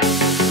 Música